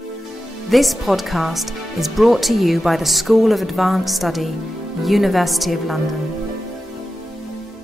This podcast is brought to you by the School of Advanced Study, University of London.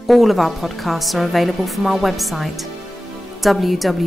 All of our podcasts are available from our website www.sas.ac.uk.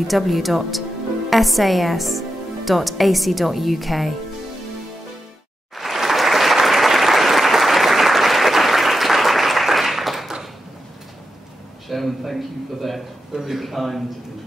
Chairman, thank you for that very kind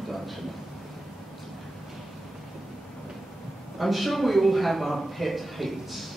I'm sure we all have our pet hates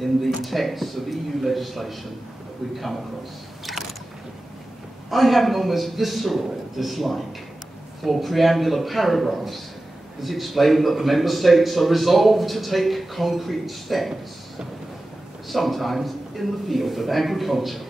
in the texts of EU legislation that we come across. I have an almost visceral dislike for preambular paragraphs that explain that the member states are resolved to take concrete steps, sometimes in the field of agriculture.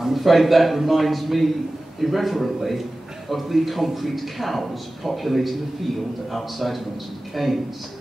I'm afraid that reminds me irreverently of the concrete cows populating the field outside Milton Keynes.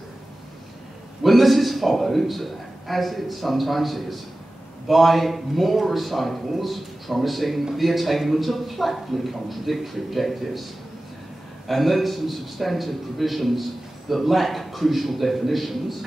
When this is followed, as it sometimes is, by more recitals promising the attainment of flatly contradictory objectives, and then some substantive provisions that lack crucial definitions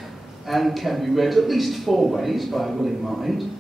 and can be read at least four ways by a willing mind,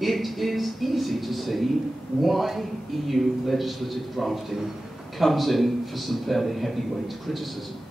it is easy to see why EU legislative drafting comes in for some fairly heavyweight criticism.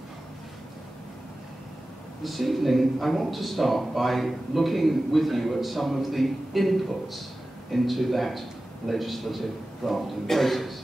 This evening, I want to start by looking with you at some of the inputs into that legislative drafting process.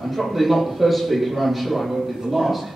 I'm probably not the first speaker, I'm sure I won't be the last,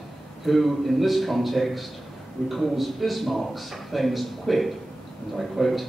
who in this context recalls Bismarck's famous quip, and I quote,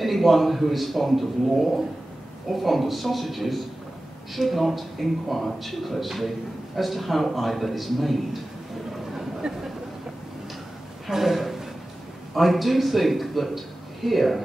anyone who is fond of law or fond of sausages should not inquire too closely as to how either is made. However, I do think that here,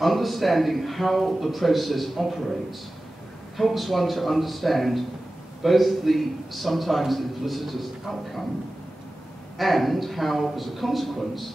understanding how the process operates helps one to understand both the sometimes implicitous outcome and how, as a consequence,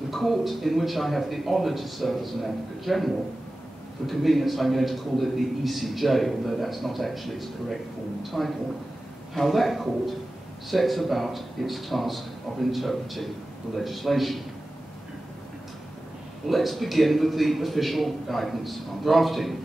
the court in which I have the honour to serve as an Advocate General, for convenience I'm going to call it the ECJ, although that's not actually its correct formal title, how that court sets about its task of interpreting the legislation. Let's begin with the official guidance on drafting.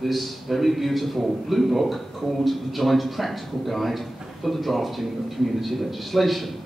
This very beautiful blue book called the Joint Practical Guide for the Drafting of Community Legislation.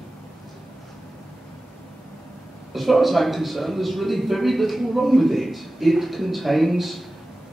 As far as I'm concerned, there's really very little wrong with it. It contains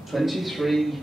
23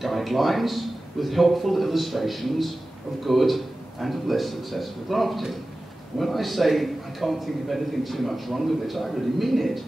guidelines with helpful illustrations of good and of less successful drafting. When I say I can't think of anything too much wrong with it, I really mean it.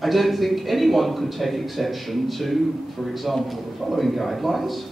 I don't think anyone could take exception to, for example, the following guidelines.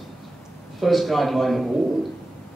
First guideline of all,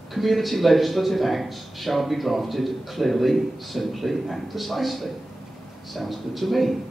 community legislative acts shall be drafted clearly, simply, and precisely. Sounds good to me.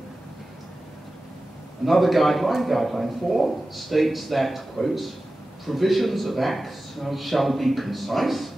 Another guideline, guideline four, states that, quotes, provisions of acts shall be concise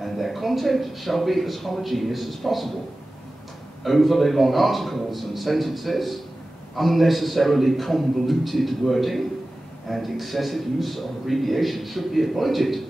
and their content shall be as homogeneous as possible. Overly long articles and sentences, unnecessarily convoluted wording, and excessive use of abbreviation should be avoided.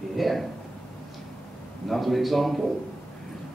Here. Another example,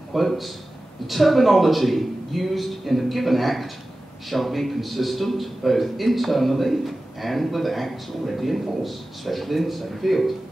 quotes, the terminology used in a given act shall be consistent both internally and with acts already in force, especially in the same field.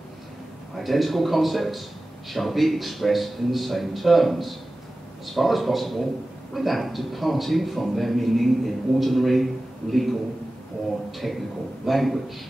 Identical concepts shall be expressed in the same terms, as far as possible, without departing from their meaning in ordinary, legal, or technical language.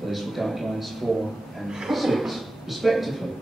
Those were guidelines 4 and 6, respectively.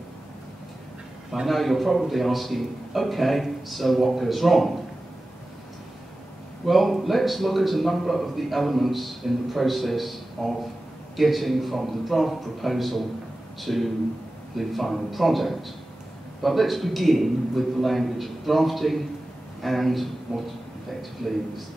By now you're probably asking, okay, so what goes wrong? Well, let's look at a number of the elements in the process of getting from the draft proposal to the final product. But let's begin with the language of drafting and what effectively is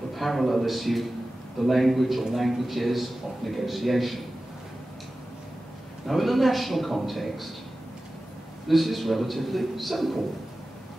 the parallel issue, the language or languages of negotiation. Now in a national context, this is relatively simple.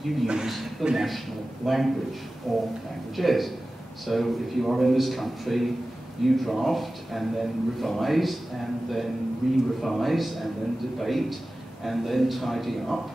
You use the national language or languages. So if you are in this country, you draft and then revise and then re-revise and then debate and then tidy up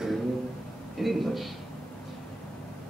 all in English.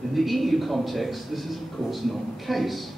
In the EU context, this is of course not the case.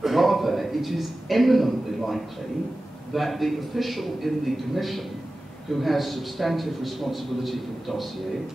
Rather, it is eminently likely that the official in the Commission who has substantive responsibility for the dossier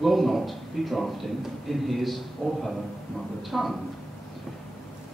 will not be drafting in his or her mother tongue.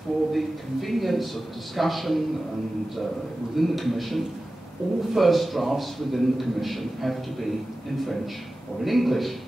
For the convenience of discussion and uh, within the Commission, all first drafts within the Commission have to be in French or in English.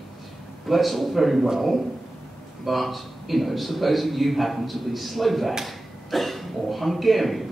Well, that's all very well, but, you know, supposing you happen to be Slovak or Hungarian.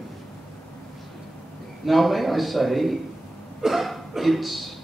Now, may I say, it's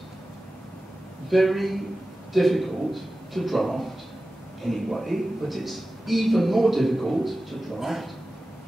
very difficult to draft anyway, but it's even more difficult to draft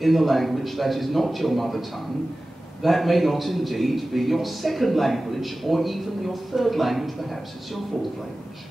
in the language that is not your mother tongue, that may not indeed be your second language or even your third language, perhaps it's your fourth language.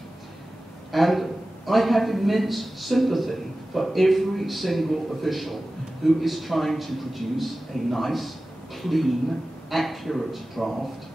And I have immense sympathy for every single official who is trying to produce a nice, clean, accurate draft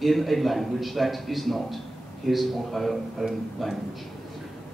in a language that is not his or her own language.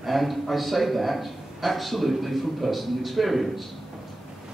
And I say that absolutely from personal experience.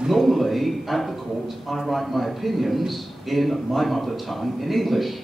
Normally, at the court, I write my opinions in my mother tongue in English.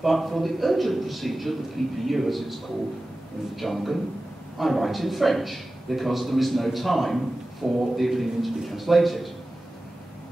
But for the urgent procedure, the PPU as it's called in the jargon, I write in French because there is no time for the opinion to be translated.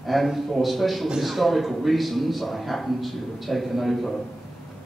And for special historical reasons, I happen to have taken over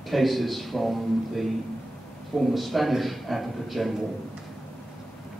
cases from the former Spanish Advocate General,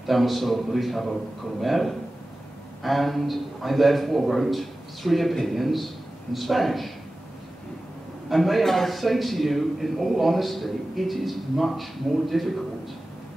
Damaso Ruiz-Jarabo Colomer, and I therefore wrote three opinions in Spanish. And may I say to you, in all honesty, it is much more difficult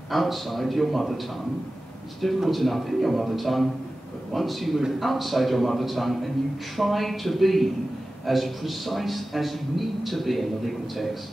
outside your mother tongue. It's difficult enough in your mother tongue, once you move outside your mother tongue and you try to be as precise as you need to be in the legal text,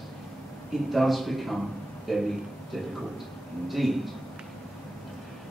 it does become very difficult indeed.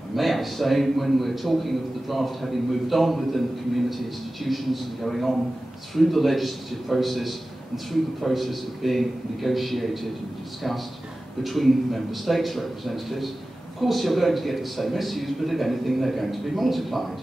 And may I say, when we're talking of the draft having moved on within the community institutions and going on through the legislative process and through the process of being negotiated and discussed between member states representatives, of course you're going to get the same issues, but if anything, they're going to be multiplied.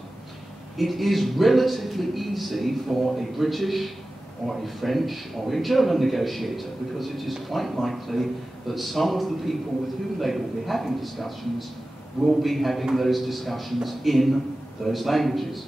It is relatively easy for a British or a French or a German negotiator because it is quite likely that some of the people with whom they will be having discussions will be having those discussions in those languages.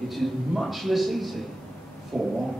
It is much less easy for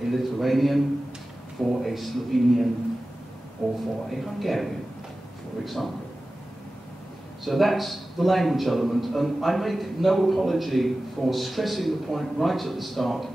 a Lithuanian, for a Slovenian, or for a Hungarian, for example. So that's the language element, and I make no apology for stressing the point right at the start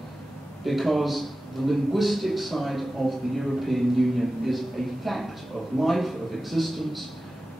because the linguistic side of the European Union is a fact of life, of existence,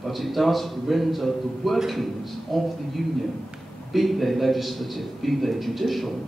but it does render the workings of the Union, be they legislative, be they judicial,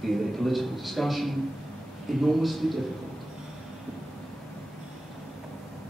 be they political discussion, enormously difficult.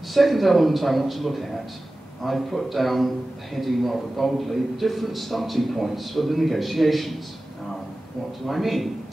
The second element I want to look at, I've put down the heading rather boldly, different starting points for the negotiations. Now, what do I mean?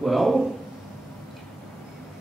Well,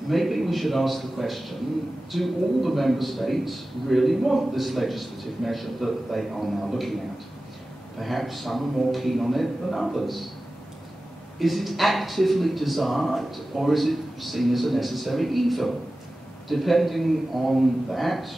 maybe we should ask the question, do all the member states really want this legislative measure that they are now looking at? Perhaps some are more keen on it than others. Is it actively desired or is it seen as a necessary evil? Depending on that,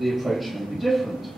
the approach may be different.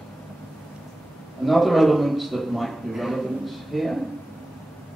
Another element that might be relevant here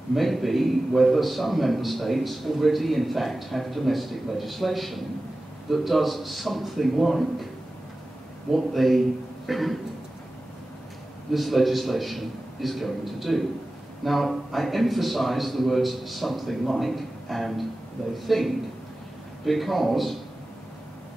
may be whether some member states already in fact have domestic legislation that does something like what they think this legislation is going to do. Now, I emphasize the words something like and they think because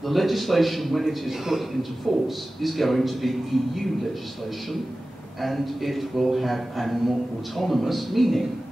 the legislation, when it is put into force, is going to be EU legislation and it will have an more autonomous meaning.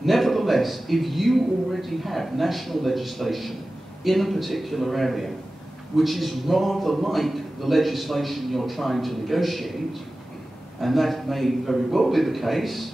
Nevertheless, if you already have national legislation in a particular area, which is rather like the legislation you're trying to negotiate, and that may very well be the case,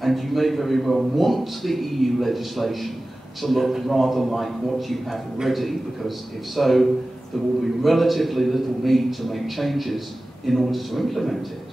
and you may very well want the EU legislation to look rather like what you have already, because if so, there will be relatively little need to make changes in order to implement it,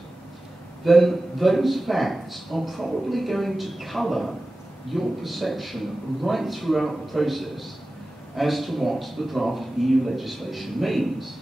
then those facts are probably going to colour your perception right throughout the process as to what the draft EU legislation means.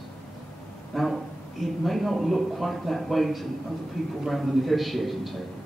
Now, it may not look quite that way to other people around the negotiating table.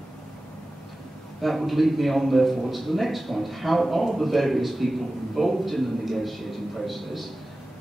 That would lead me on, therefore, to the next point. How are the various people involved in the negotiating process,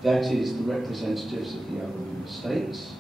that is, the representatives of the other member states,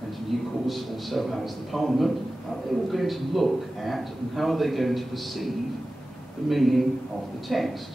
and due course also as the Parliament, how are they all going to look at and how are they going to perceive the meaning of the text?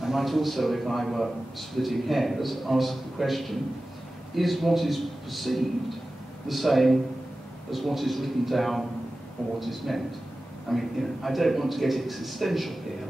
I might also, if I were splitting hairs, ask the question, is what is perceived the same as what is written down or what is meant? I mean, you know, I don't want to get existential here,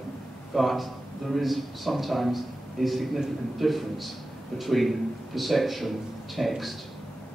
but there is sometimes a significant difference between perception, text,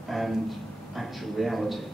and actual reality.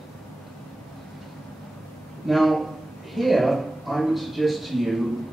Now, here I would suggest to you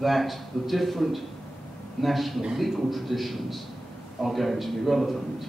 that the different national legal traditions are going to be relevant.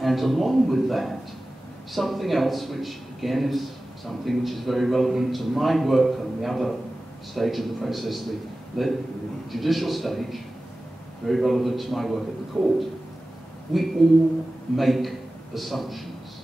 And along with that, something else which again is something which is very relevant to my work and the other stage of the process, the, the judicial stage, very relevant to my work at the court. We all make assumptions.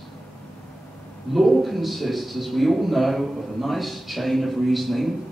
Law consists, as we all know, of a nice chain of reasoning,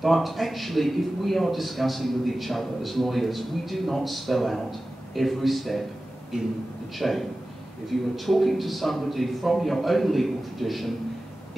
but actually, if we are discussing with each other as lawyers, we do not spell out every step in the chain. If you are talking to somebody from your own legal tradition,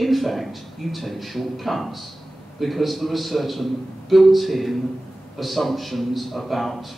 in fact, you take shortcuts because there are certain built-in assumptions about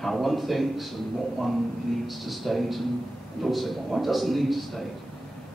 how one thinks and what one needs to state and and also what one doesn't need to state.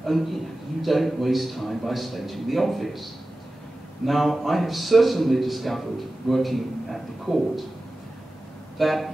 And you, you don't waste time by stating the obvious. Now, I have certainly discovered, working at the court, that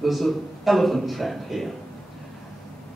there's an elephant trap here.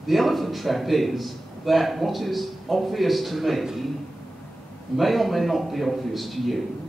The elephant trap is that what is obvious to me may or may not be obvious to you,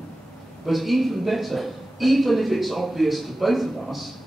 but even better, even if it's obvious to both of us,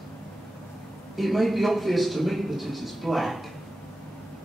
it may be obvious to me that it is black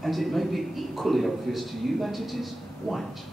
and it may be equally obvious to you that it is white.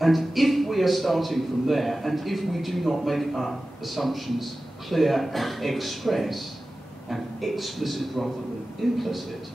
And if we are starting from there, and if we do not make our assumptions clear and express, and explicit rather than implicit,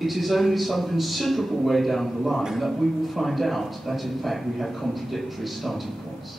it is only some considerable way down the line that we will find out that in fact we have contradictory starting points.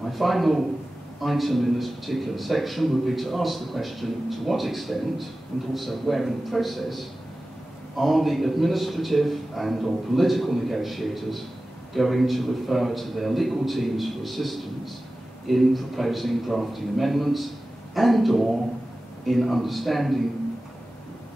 My final item in this particular section would be to ask the question to what extent, and also where in the process, are the administrative and or political negotiators going to refer to their legal teams for assistance in proposing drafting amendments and or in understanding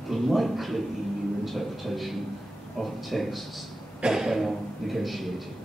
the likely EU interpretation of the texts that they are negotiating.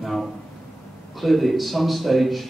Now, clearly at some stage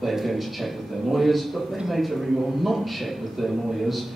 they're going to check with their lawyers, but they may very well not check with their lawyers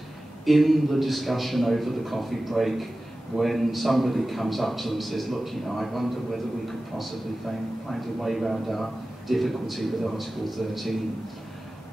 in the discussion over the coffee break when somebody comes up to them and says, look, you know, I wonder whether we could possibly find, find a way around our difficulty with Article 13.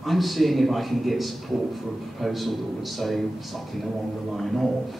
I'm seeing if I can get support for a proposal that would say something along the line of.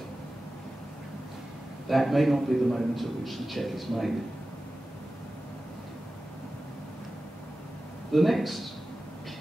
That may not be the moment at which the check is made. The next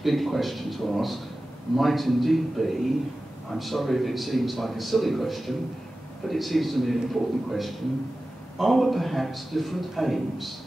big question to ask might indeed be, I'm sorry if it seems like a silly question, but it seems to me an important question, are there perhaps different aims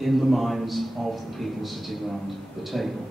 in the minds of the people sitting around the table?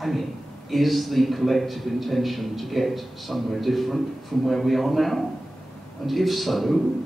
I mean, is the collective intention to get somewhere different from where we are now? And if so,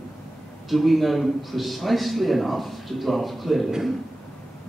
do we know precisely enough to draft clearly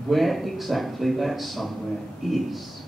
where exactly that somewhere is.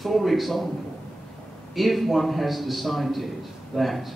For example, if one has decided that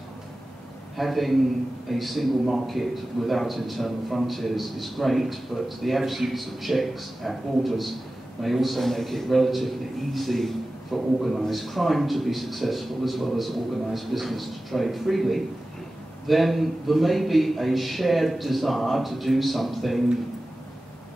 having a single market without internal frontiers is great, but the absence of checks at borders may also make it relatively easy for organised crime to be successful as well as organised business to trade freely, then there may be a shared desire to do something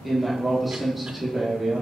in that rather sensitive area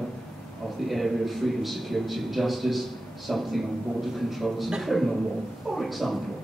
of the area of freedom, security and justice, something on border controls and criminal law, for example.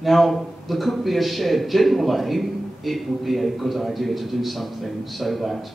Now, there could be a shared general aim. It would be a good idea to do something so that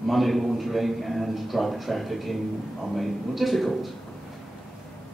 money laundering and drug trafficking are made more difficult.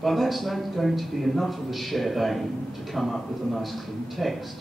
But that's not going to be enough of a shared aim to come up with a nice clean text.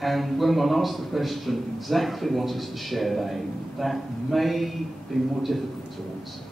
And when one asks the question, exactly what is the shared aim, that may be more difficult to answer.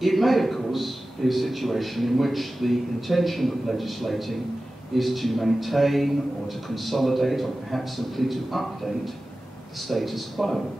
It may, of course, be a situation in which the intention of legislating is to maintain or to consolidate or perhaps simply to update the status quo.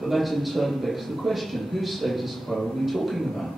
But that in turn begs the question, whose status quo are we talking about?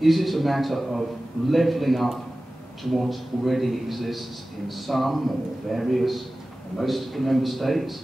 Is it a matter of levelling up to what already exists in some or various or most of the member states?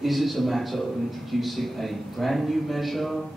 Is it a matter of introducing a brand new measure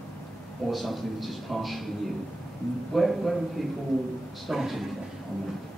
or something that is partially new? Where, where are people starting from?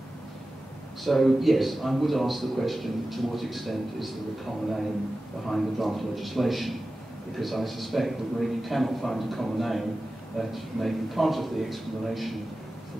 So yes, I would ask the question, to what extent is there a common aim behind the draft legislation? Because I suspect that where you cannot find a common aim, that may be part of the explanation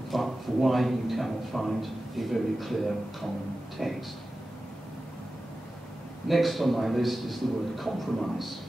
for, for why you cannot find a very clear common text. Next on my list is the word compromise.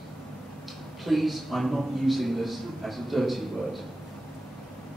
Please, I'm not using this as a dirty word.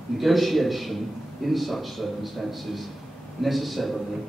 Negotiation in such circumstances necessarily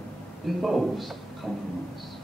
involves compromise.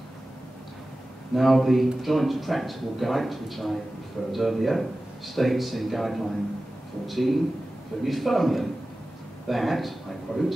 Now, the Joint Practical Guide, which I referred earlier, states in Guideline 14 very firmly that, I quote,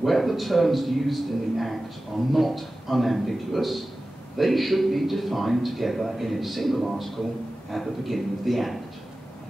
where the terms used in the Act are not unambiguous, they should be defined together in a single article at the beginning of the Act.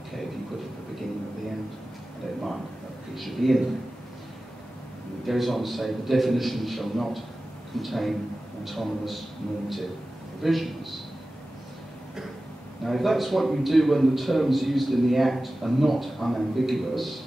Okay, if you put it at the beginning of the end, I don't mind, it should be in there. Goes on to say the definition shall not contain autonomous normative provisions. Now, if that's what you do when the terms used in the Act are not unambiguous,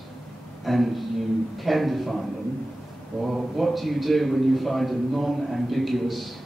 and you can define them, well, what do you do when you find a non-ambiguous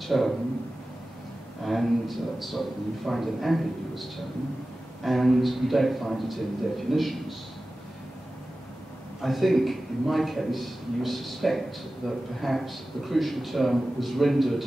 term, and, uh, sorry, when you find an ambiguous term, and you don't find it in definitions? I think, in my case, you suspect that perhaps the crucial term was rendered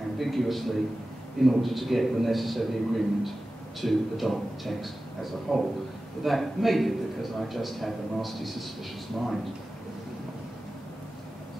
ambiguously in order to get the necessary agreement to adopt the text as a whole. But that may be because I just have a nasty, suspicious mind.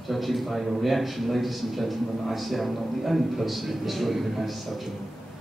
Judging by your reaction, ladies and gentlemen, I see I'm not the only person in this room who has such a,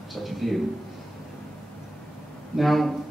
such a view. Now,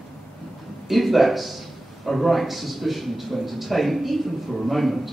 if that's a right suspicion to entertain, even for a moment,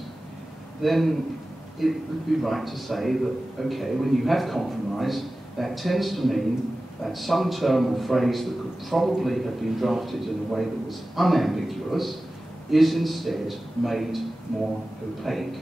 then it would be right to say that, okay, when you have compromise, that tends to mean that some term or phrase that could probably have been drafted in a way that was unambiguous is instead made more opaque,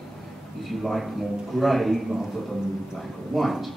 if you like, more grey rather than black or white.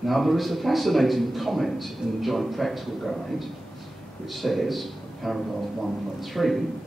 Now there is a fascinating comment in the Joint Practical Guide which says, paragraph 1.3,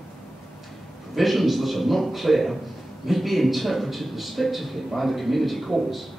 provisions that are not clear may be interpreted restrictively by the community courts.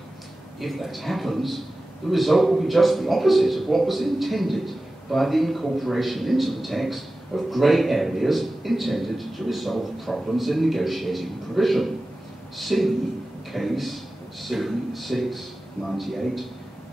If that happens, the result will be just the opposite of what was intended by the incorporation into the text of grey areas intended to resolve problems in negotiating provision. See case C698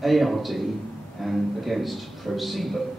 ARD and against ProSieben.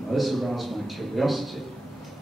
Now this aroused my curiosity.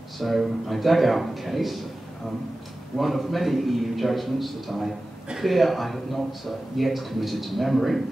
So I dug out the case, um, one of many EU judgments that I fear I have not uh, yet committed to memory.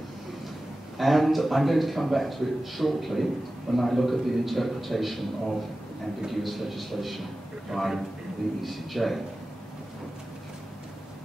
And I'm going to come back to it shortly when I look at the interpretation of ambiguous legislation by the ECJ.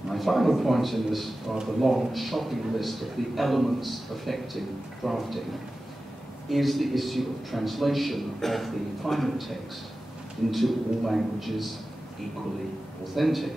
My final point in this rather long shopping list of the elements affecting drafting is the issue of translation of the final text into all languages equally authentic.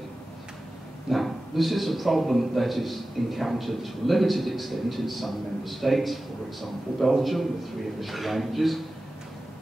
Now, this is a problem that is encountered to a limited extent in some member states, for example Belgium with three official languages,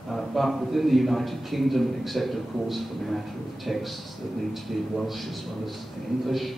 uh, but within the United Kingdom, except of course for the matter of texts that need to be in Welsh as well as in English,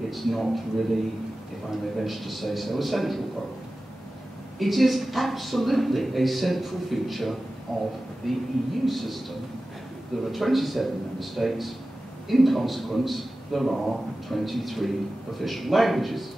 it's not really, if I may venture to say so, a central problem. It is absolutely a central feature of the EU system, there are 27 member states. In consequence, there are 23 official languages.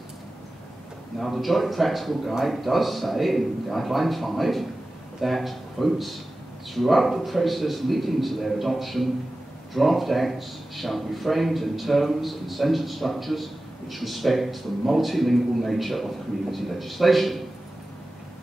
Now, the Joint Practical Guide does say in Guideline 5 that, quotes, throughout the process leading to their adoption, draft acts shall be framed in terms and sentence structures which respect the multilingual nature of community legislation.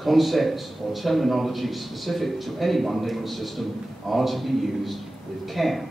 Concepts or terminology specific to any one legal system are to be used with care.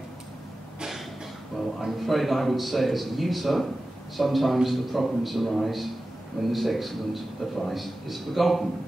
Well, I'm afraid I would say as a user, sometimes the problems arise when this excellent advice is forgotten.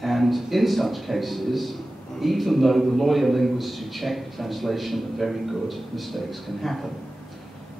And in such cases, even though the lawyer linguists who check the translation are very good, mistakes can happen.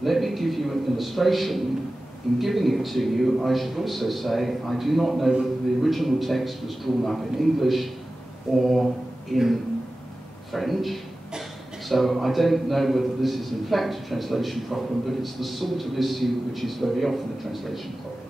Let me give you an illustration. In giving it to you, I should also say I do not know whether the original text was drawn up in English or in French. So I don't know whether this is in fact a translation problem, but it's the sort of issue which is very often a translation problem.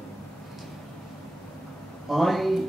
I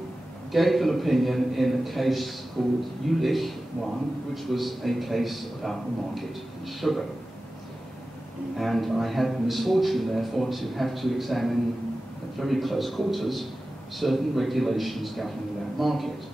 gave an opinion in a case called Jülich 1, which was a case about the market in sugar. And I had the misfortune, therefore, to have to examine at very close quarters certain regulations governing that market.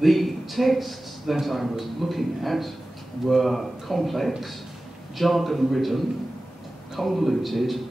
The texts that I was looking at were complex, jargon-ridden, convoluted,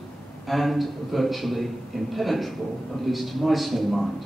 and virtually impenetrable, at least to my small mind.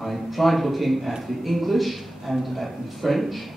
I tried looking at the English and at the French,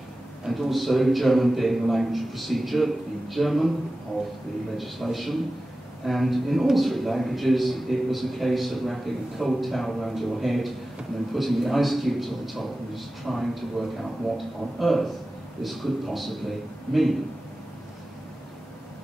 and also German being the language of procedure, German of the legislation, and in all three languages, it was a case of wrapping a cold towel around your head and then putting the ice cubes on the top and just trying to work out what on earth this could possibly mean.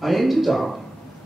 I ended up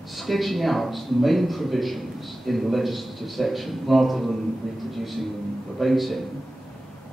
sketching out the main provisions in the legislative section rather than reproducing them verbatim.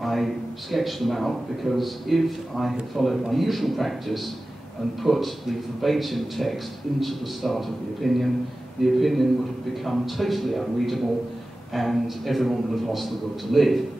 I sketched them out because if I had followed my usual practice and put the verbatim text into the start of the opinion, the opinion would have become totally unreadable and everyone would have lost the will to live,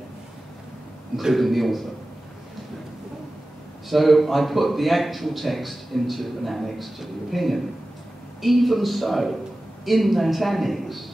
including the author. So I put the actual text into an annex to the opinion. Even so, in that annex,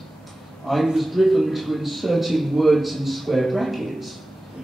I was driven to inserting words in square brackets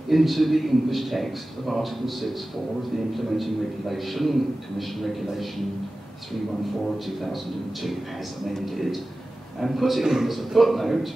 into the English text of Article 6.4 of the implementing regulation, Commission Regulation 314 of 2002 as amended, and putting in as a footnote,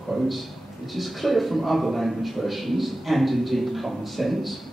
quote, it is clear from other language versions, and indeed common sense,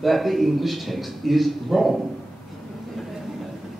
that the English text is wrong.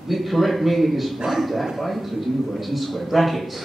The correct meaning is right at by including the words in square brackets.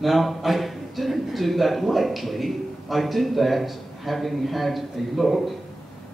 Now, I didn't do that lightly. I did that having had a look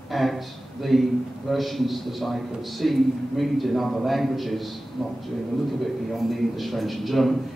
at the versions that I could see read in other languages, not doing a little bit beyond the English, French and German,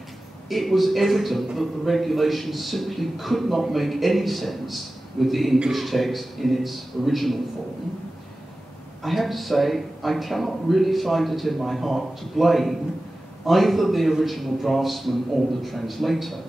it was evident that the regulation simply could not make any sense with the English text in its original form. I have to say, I cannot really find it in my heart to blame either the original draftsman or the translator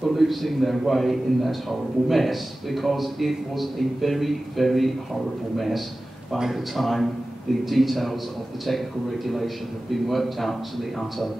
losing their way in that horrible mess because it was a very, very horrible mess by the time the details of the technical regulation have been worked out to the utter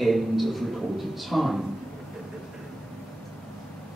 end of recorded time.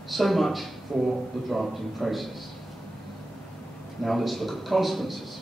So much for the drafting process. Now let's look at the consequences.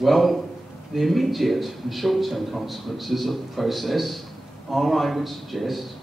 Well, the immediate and short-term consequences of the process are, I would suggest,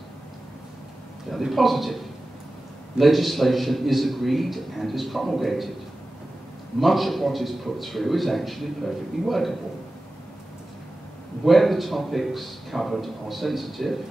fairly positive. Legislation is agreed and is promulgated. Much of what is put through is actually perfectly workable. Where the topics covered are sensitive,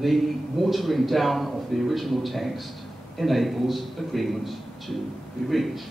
the watering down of the original text enables agreement to be reached.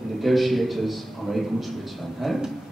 The negotiators are able to return home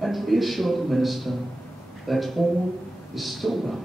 and reassure the minister that all is still well.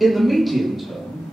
In the medium term,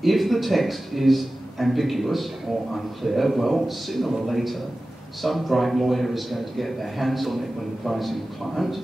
if the text is ambiguous or unclear, well, sooner or later, some bright lawyer is going to get their hands on it when advising a client,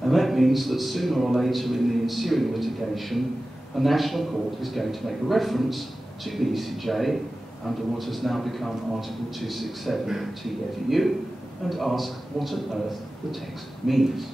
and that means that sooner or later in the ensuing litigation, a national court is going to make a reference to the ECJ under what has now become Article 267 TFEU and ask what on earth the text means.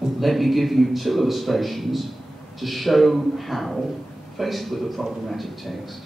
Let me give you two illustrations to show how, faced with a problematic text,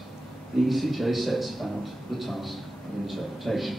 the ECJ sets about the task of interpretation.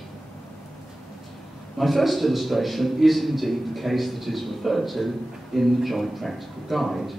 My first illustration is indeed the case that is referred to in the Joint Practical Guide,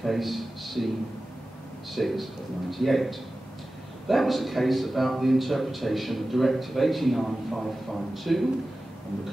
case C6 of 98. That was a case about the interpretation of Directive 89552 and the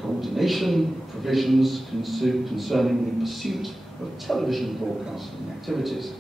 provisions concerning the pursuit of television broadcasting activities.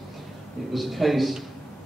It was a case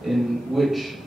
in which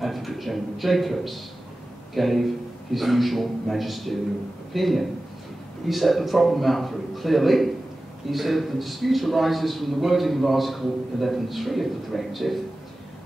Advocate General Jacobs gave his usual magisterial opinion. He set the problem out very clearly. He said the dispute arises from the wording of Article 11.3 of the directive,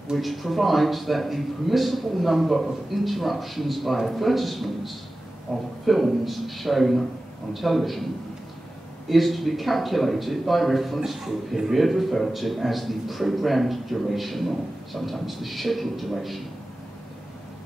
which provides that the permissible number of interruptions by advertisements of films shown on television is to be calculated by reference to a period referred to as the programmed duration, or sometimes the scheduled duration.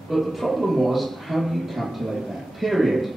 But the problem was, how do you calculate that period?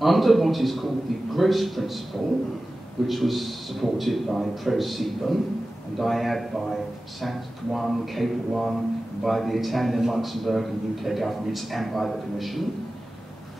Under what is called the gross principle, which was supported by ProSieben, and I add by SAT1, Kabel 1, by the Italian, Luxembourg and UK governments and by the Commission,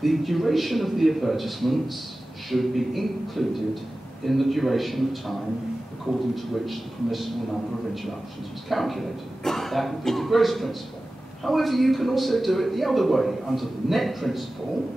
the duration of the advertisements should be included in the duration of time according to which the permissible number of interruptions was calculated. That would be the gross principle. However, you can also do it the other way, under the net principle,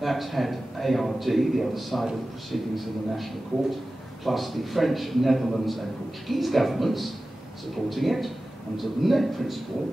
that had ARD, the other side of the proceedings in the National Court, plus the French, Netherlands and Portuguese governments supporting it, under the net principle,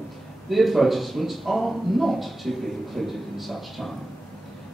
the advertisements are not to be included in such time.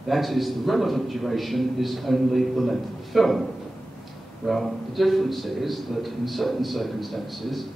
That is, the relevant duration is only the length of the film. Well, the difference is that in certain circumstances,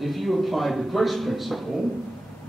if you apply the gross principle,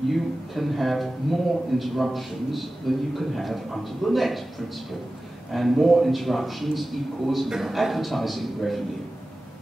you can have more interruptions than you can have under the net principle. And more interruptions equals more advertising revenue.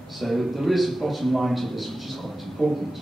So there is a bottom line to this which is quite important.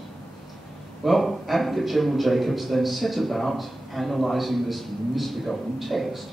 Well, Advocate General Jacobs then set about analysing this misbegotten text.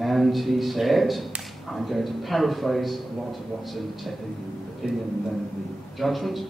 And he said, I'm going to paraphrase a lot of what's in the, opinion and then the judgment.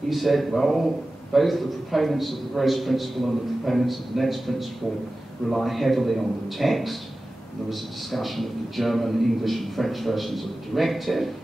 He said, well, both the proponents of the gross principle and the proponents of the net principle rely heavily on the text. There was a discussion of the German, English and French versions of the directive.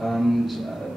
And uh,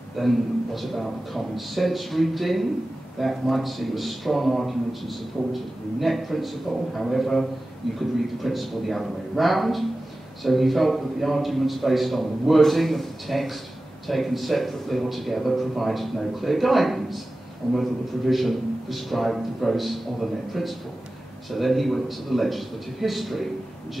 then what about the common sense reading? That might seem a strong argument in support of the net principle. However, you could read the principle the other way around. So he felt that the arguments based on the wording of the text taken separately or together provided no clear guidance on whether the provision prescribed the gross or the net principle. So then he went to the legislative history, which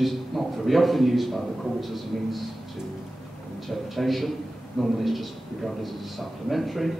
is not very often used by the court as a means to interpretation. Normally it's just regarded as a supplementary,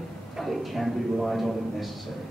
it can be relied on if necessary.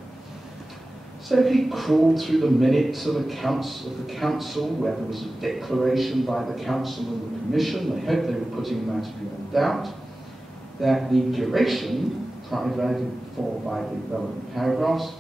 So he crawled through the minutes of the, council, of the council where there was a declaration by the council and the commission, they hoped they were putting the matter beyond doubt, that the duration provided for by the relevant paragraphs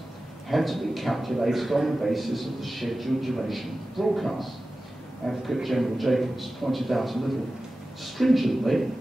had to be calculated on the basis of the scheduled duration of the broadcast. Advocate General Jacobs pointed out a little stringently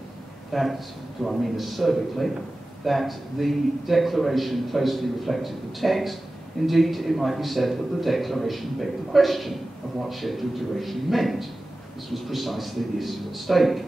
that, do I mean acerbically, that the declaration closely reflected the text Indeed, it might be said that the declaration begged the question of what scheduled duration meant. This was precisely the issue at stake.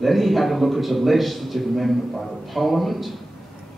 Then he had a look at a legislative amendment by the Parliament,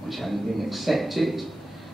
which hadn't been accepted.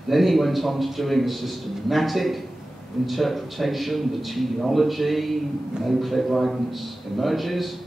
Then he went on to doing a systematic interpretation, the teleology, no clear guidance emerges.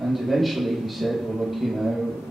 And eventually he said, well, look, you know,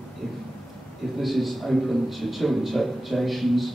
if, this is open to two interpretations,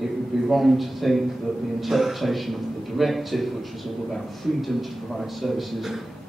it would be wrong to think that the interpretation of the directive, which was all about freedom to provide services,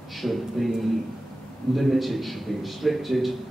should be limited, should be restricted.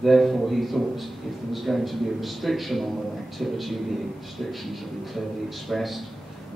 Therefore, he thought if there was going to be a restriction on an activity, the restriction should be clearly expressed.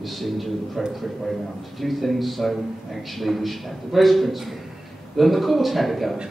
This seemed an appropriate way around to do things, so actually we should have the gross principle. Then the court had a go.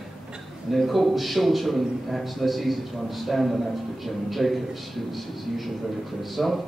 And the court was shorter and perhaps less easy to understand than that Advocate General Jacobs, who was his usual very clear self.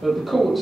But the court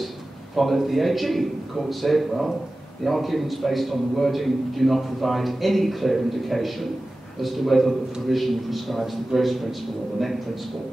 followed the AG. The court said, well, the arguments based on the wording do not provide any clear indication as to whether the provision prescribes the gross principle or the net principle.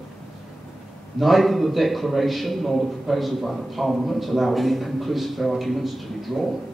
Neither the declaration nor the proposal by the Parliament allow any conclusive arguments to be drawn.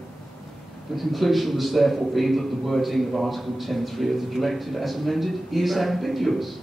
The conclusion must therefore be that the wording of Article 10.3 of the Directive as amended is ambiguous.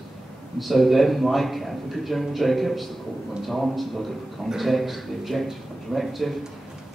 And so then, like Advocate General Jacobs, the court went on to look at the context, the objective of the directive,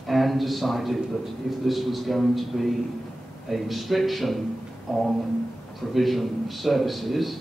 and decided that if this was going to be a restriction on provision of services,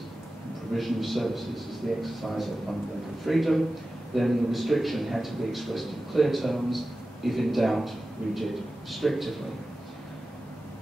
provision of services is the exercise of fundamental freedom, then the restriction had to be expressed in clear terms, if in doubt, read it restrictively.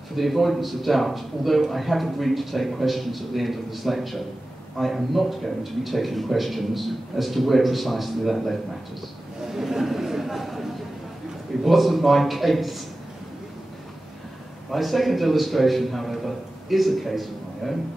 For the avoidance of doubt, although I have agreed to take questions at the end of this lecture, I am not going to be taking questions as to where precisely that left matters. it wasn't my case. My second illustration, however, is a case of my own,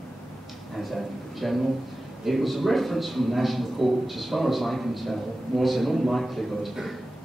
as Advocate General. It was a reference from the National Court, which, as far as I can tell, was in all likelihood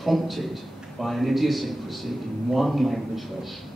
prompted by an idiosyncrasy in one language version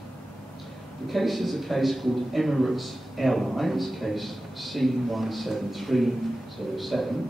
the case is a case called Emirates Airlines, case C17307,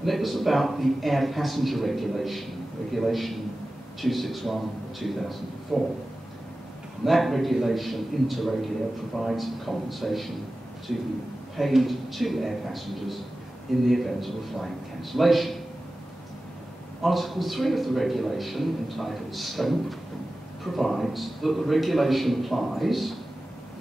and it was about the air passenger regulation, regulation 261 2004. And that regulation, inter alia, provides compensation to be paid to air passengers in the event of a flight cancellation. Article 3 of the regulation, entitled Scope, provides that the regulation applies,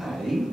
A,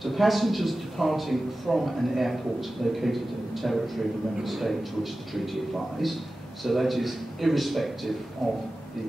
to passengers departing from an airport located in the territory of a member state to which the treaty applies, so that is irrespective of the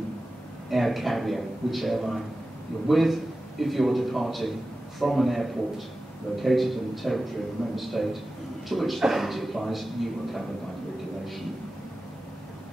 air carrier, which airline you're with, if you're departing from an airport located in the territory of a member state to which the treaty applies, you are covered by the regulation.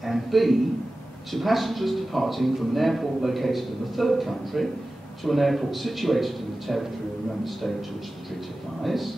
And B, to passengers departing from an airport located in the third country to an airport situated in the territory of a member state to which the treaty applies,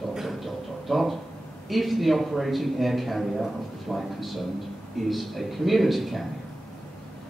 dot, dot, dot, dot, dot, if the operating air carrier of the flight concerned is a community carrier.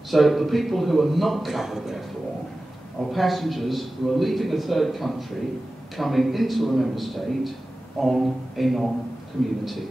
So the people who are not covered, therefore, are passengers who are leaving a third country, coming into a member state on a non-community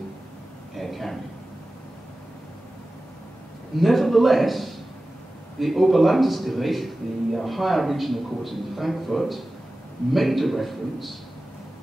air carrier. Nevertheless, the Oberlandesgericht, the uh, higher regional court in Frankfurt, made a reference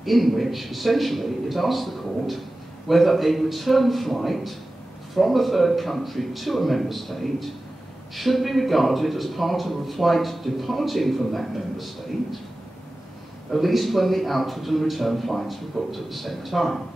in which essentially it asked the court whether a return flight from a third country to a member state should be regarded as part of a flight departing from that member state, at least when the outward and return flights were booked at the same time.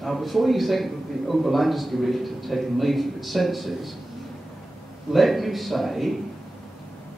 Now, before you think that the Oberlandesgericht had taken leave of its senses, let me say,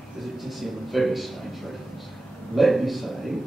because it did seem a very strange reference, let me say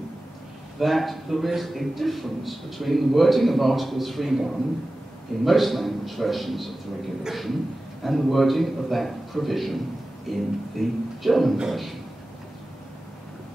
that there is a difference between the wording of Article 3.1 in most language versions of the regulation and the wording of that provision in the German version.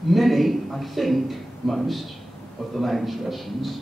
Many, I think most, of the language versions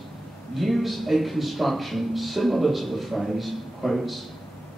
use a construction similar to the phrase, quotes,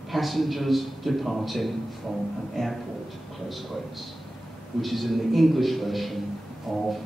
passengers departing from an airport, close quotes, which is in the English version of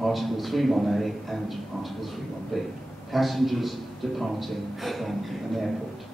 Article 31A and Article 31B. Passengers departing from an airport.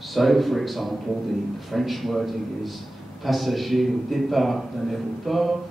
So, for example, the French wording is passager au départ d'un aéroport,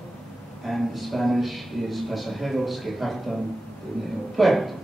and the Spanish is pasajeros que partan de un aeropuerto.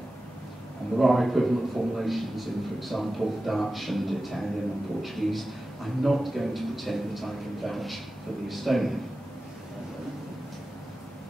And there are equivalent formulations in, for example, Dutch and Italian and Portuguese. I'm not going to pretend that I can vouch for the Estonian.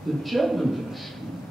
The German version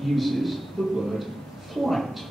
uses the word flight.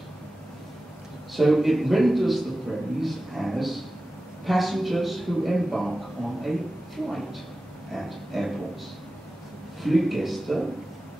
So it renders the phrase as passengers who embark on a flight at airports. Fluggäste,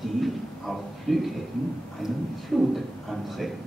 die auf Flughäfen einen Flug antreten.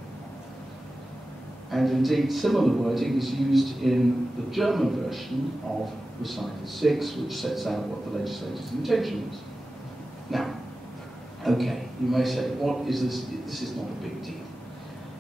And indeed, similar wording is used in the German version of Recital 6, which sets out what the legislator's intention was. Now, Okay, you may say, what is this? This is not a big deal.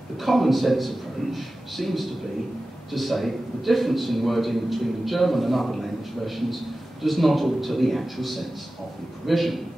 The common sense approach seems to be to say the difference in wording between the German and other language versions does not alter the actual sense of the provision.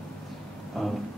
Um,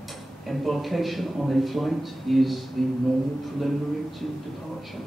embarkation on a flight is the normal preliminary to departure.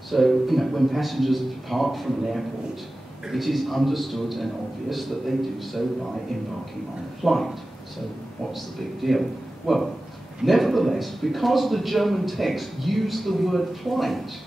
So, you know, when passengers depart from an airport, it is understood and obvious that they do so by embarking on a flight. So, what's the big deal? Well, nevertheless, because the German text used the word flight,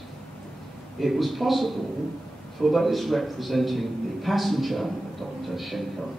it was possible for those representing the passenger, Dr. Schenkel,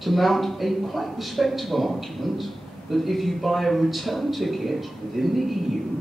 to mount a quite respectable argument that if you buy a return ticket within the EU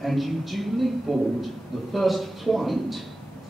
and you duly board the first flight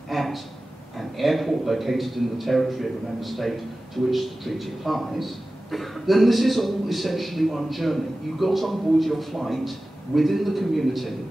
at an airport located in the territory of a member state to which the treaty applies, then this is all essentially one journey. You got on board your flight within the community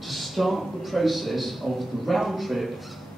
to start the process of the round trip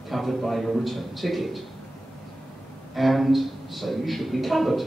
covered by your return ticket. And so you should be covered.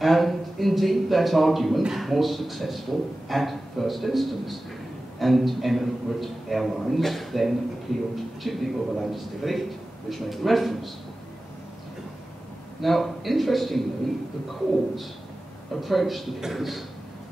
And indeed, that argument was successful at first instance. And Emirates Airlines then appealed to the Oberlandesgericht, which made the reference. Now, interestingly, the court approached the case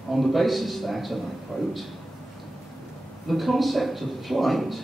on the basis that, and I quote, the concept of flight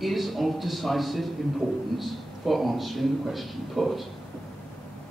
is of decisive importance for answering the question put,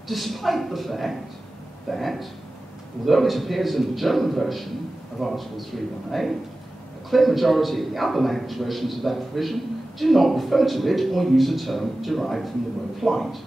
despite the fact that, although it appears in the German version of Article 3.1a, a clear majority of the other language versions of that provision do not refer to it or use a term derived from the word flight.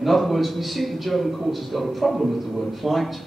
In other words, we see the German court has got a problem with the word flight,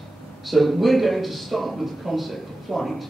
so we're going to start with the concept of flight,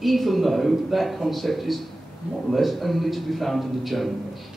even though that concept is more or less only to be found in the German version.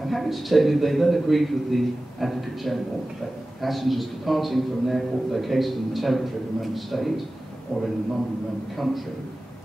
I'm happy to tell you they then agreed with the Advocate General that passengers departing from an airport located in the territory of a member state or in a non-member country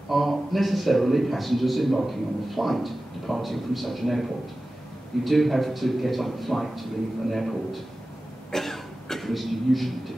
are necessarily passengers embarking on a flight departing from such an airport. You do have to get on a flight to leave an airport, at least you usually do.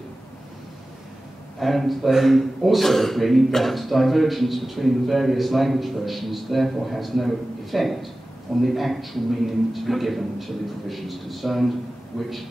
And they also agreed that divergence between the various language versions therefore has no effect on the actual meaning to be given to the provisions concerned, which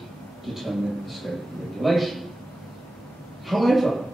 determine the scope of the regulation. However,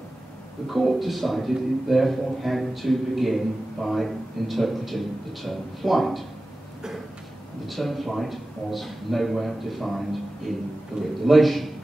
the court decided it therefore had to begin by interpreting the term flight. The term flight was nowhere defined in the regulation.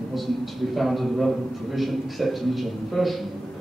It wasn't to be found in the relevant provision except in the German version of.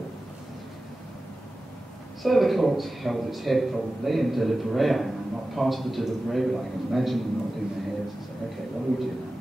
So the court held its head probably and deliberated. I'm not part of the deliberate, but I can imagine them nodding their heads and saying, okay, what do we do now?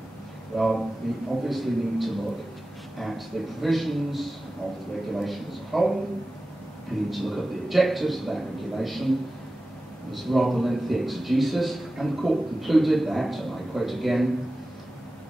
Well, we obviously need to look at the provisions of the regulation as a whole. We need to look at the objectives of that regulation. It was rather lengthy exegesis, and the court concluded that, and I quote again,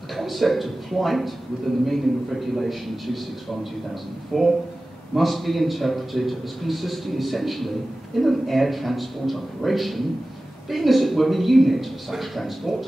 the concept of flight within the meaning of Regulation 261-2004 must be interpreted as consisting essentially in an air transport operation, being as it were a unit of such transport,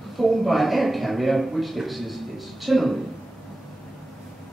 performed by an air carrier which fixes its itinerary.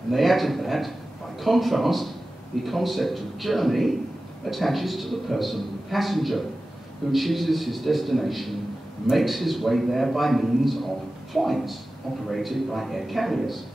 And they added that, by contrast, the concept of journey attaches to the person the passenger, who chooses his destination and makes his way there by means of flights operated by air carriers.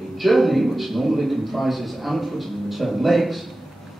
A journey, which normally comprises outward and return legs,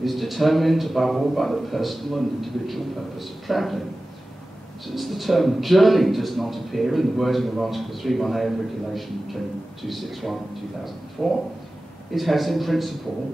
is determined above all by the personal and individual purpose of travelling. Since the term journey does not appear in the wording of Article 3.1a of Regulation 261-2004, it has in principle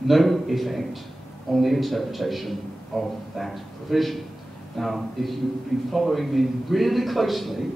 no effect on the interpretation of that provision. Now, if you've been following me really closely,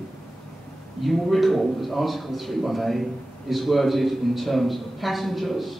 you will recall that Article 3.1a is worded in terms of passengers,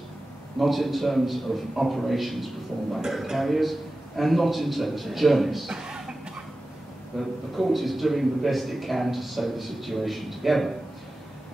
not in terms of operations performed by air carriers, and not in terms of journeys. The, the court is doing the best it can to sew the situation together.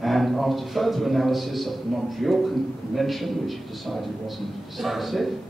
And after further analysis of the Montreal Con Convention, which it decided wasn't decisive,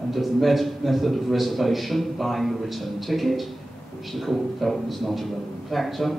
and of the met method of reservation, buying the return ticket, which the court felt was not a relevant factor,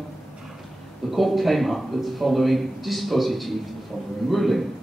the court came up with the following dispositif, the following ruling.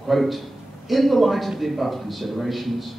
Quote, in the light of the above considerations,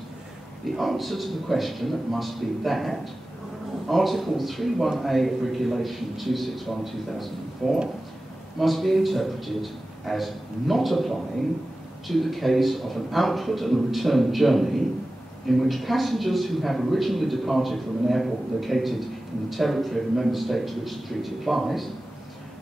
the answer to the question must be that Article 31A of Regulation 261-2004 must be interpreted as not applying to the case of an outward and return journey in which passengers who have originally departed from an airport located in the territory of a member state to which the treaty applies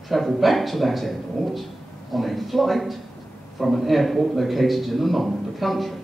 travel back to that airport on a flight from an airport located in a non-member country.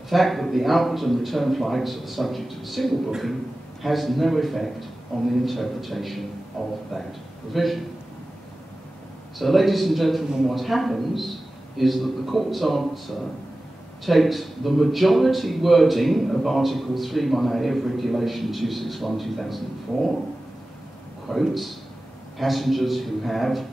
The fact that the outward and return flights are subject to a single booking has no effect on the interpretation of that provision. So ladies and gentlemen, what happens is that the court's answer takes the majority wording of Article 31A of Regulation 261-2004, quotes, passengers who have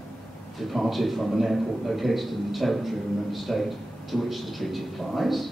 departed from an airport located in the territory of a member state to which the treaty applies,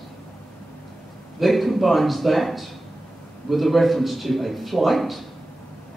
then combines that with a reference to a flight,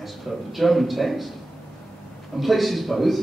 as per the German text, and places both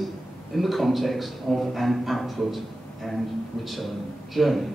in the context of an outward and return journey.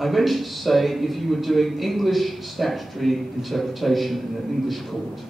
I venture to say if you were doing English statutory interpretation in an English court,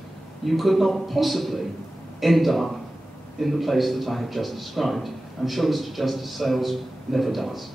you could not possibly end up in the place that I have just described. I'm sure Mr Justice Sales never does.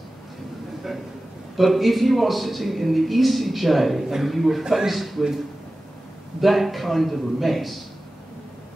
But if you are sitting in the ECJ and you are faced with that kind of a mess,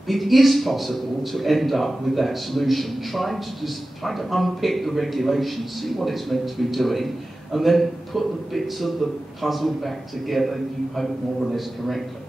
it is possible to end up with that solution, trying to just try to unpick the regulation, see what it's meant to be doing, and then put the bits of the puzzle back together, you hope more or less correctly.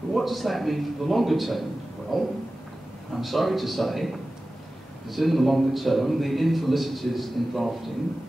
But what does that mean for the longer term? Well, I'm sorry to say, that in the longer term, the infelicities in drafting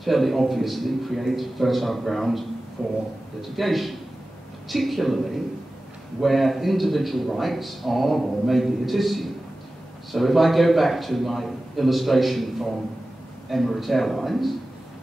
fairly obviously create fertile ground for litigation, particularly where individual rights are or may be at issue. So if I go back to my illustration from Emirates Airlines,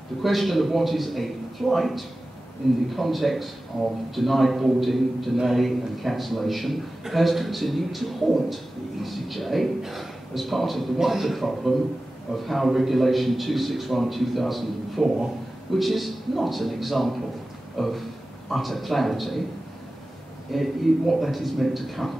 the question of what is a flight in the context of denied boarding, delay and cancellation has continued to haunt the ECJ as part of the wider problem of how Regulation 261-2004, which is not an example of utter clarity, it, it, what that is meant to cover.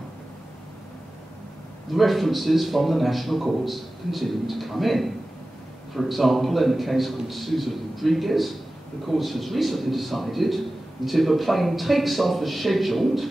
The references from the national courts continue to come in. For example, in a case called Sousa Rodriguez, the court has recently decided that if a plane takes off as scheduled,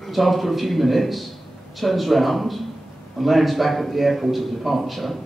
but after a few minutes turns round and lands back at the airport of departure,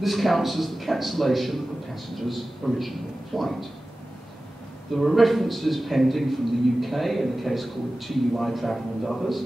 this counts as the cancellation of the passenger's original flight. There were references pending from the UK in a case called TUI Travel and others,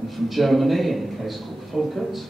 and from Germany in a case called Volkert,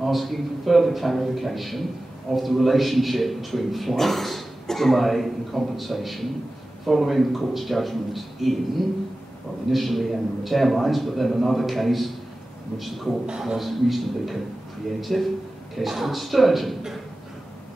asking for further clarification of the relationship between flights, delay and compensation following the court's judgment in, well initially Emirates Airlines, but then another case in which the court was reasonably creative, a case called Sturgeon.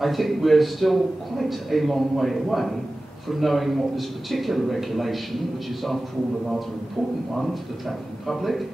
I think we're still quite a long way away from knowing what this particular regulation, which is after all a rather important one for the travelling public,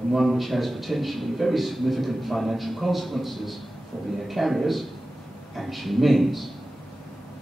and one which has potentially very significant financial consequences for the air carriers, actually means.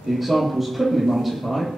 The examples could be multiplied,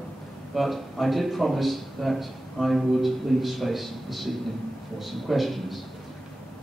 but I did promise that I would leave space this evening for some questions.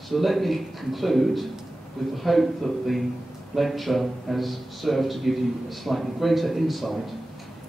So let me conclude with the hope that the lecture has served to give you a slightly greater insight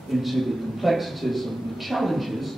into the complexities and the challenges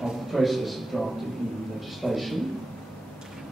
of the process of drafting EU legislation.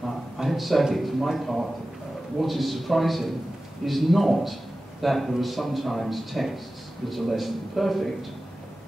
Uh, I have said it for my part, uh, what is surprising is not that there are sometimes texts that are less than perfect,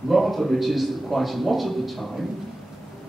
rather it is that quite a lot of the time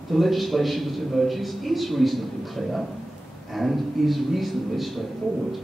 the legislation that emerges is reasonably clear and is reasonably straightforward.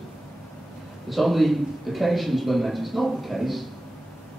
But on the occasions when that is not the case,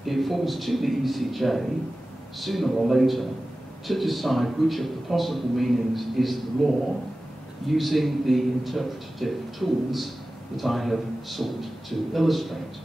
it falls to the ECJ, sooner or later, to decide which of the possible meanings is the law using the interpretative tools that I have sought to illustrate.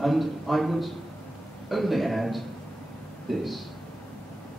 And I would only add this.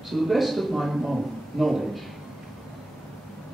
To the best of my knowledge,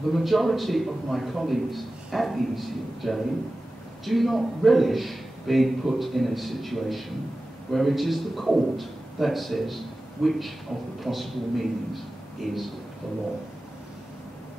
the majority of my colleagues at the ECJ do not relish being put in a situation where it is the court that says which of the possible meanings is the law.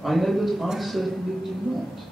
I know that I certainly do not.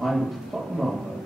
I would far rather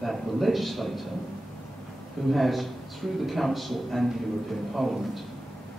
that the legislator, who has, through the Council and the European Parliament,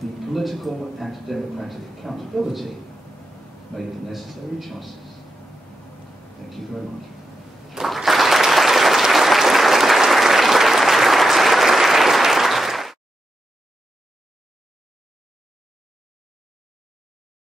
the political and democratic accountability, made the necessary choices. Thank you very much.